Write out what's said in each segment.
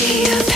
Yeah.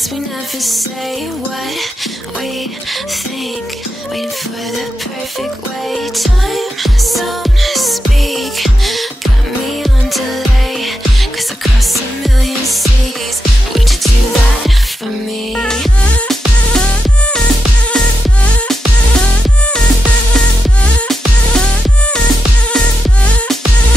Cause we never say what we think. Waiting for the perfect way. Time, zone, space.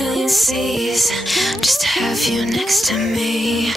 million seas just to have you next to me.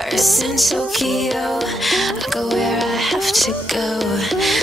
Earth in Tokyo, I go where I have to go.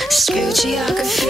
Screw geography.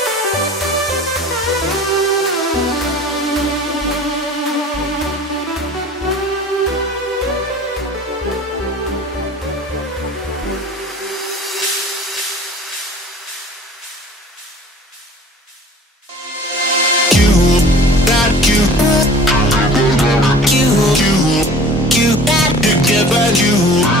you.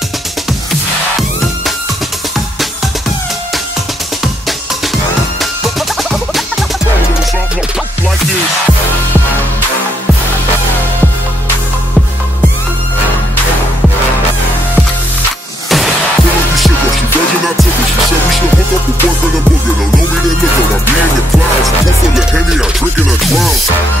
Drinking got drink the.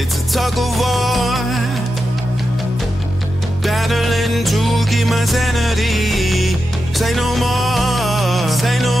It's a tug of war. Battling to keep my sanity. Say no more. Say no